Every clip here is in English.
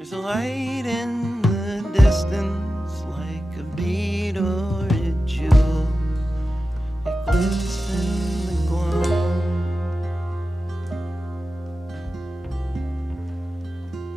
There's a light in the distance like a bead or a jewel. It glints in the gloom.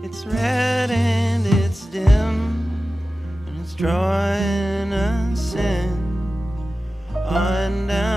It's red and it's dim, and it's drawing us in on down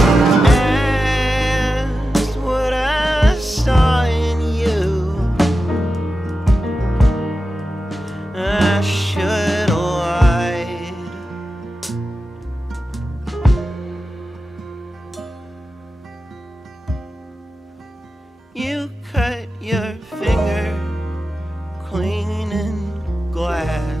cleaning glass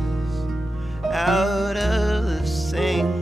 out of the sink.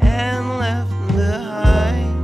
And left behind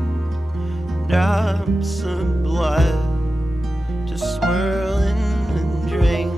drops of blood to swirl in and drink.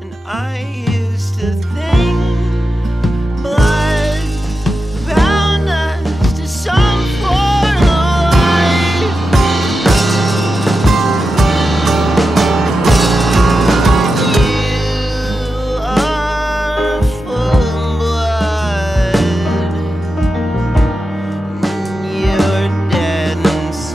And I used to think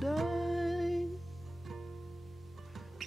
die.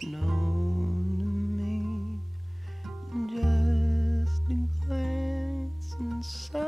Known to me, just a glance inside.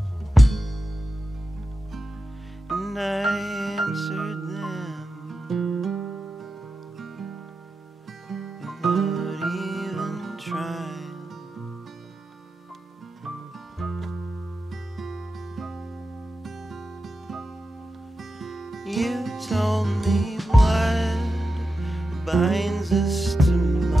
You told me what binds us to mud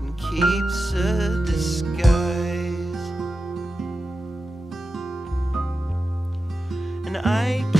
and keeps a disguise. And I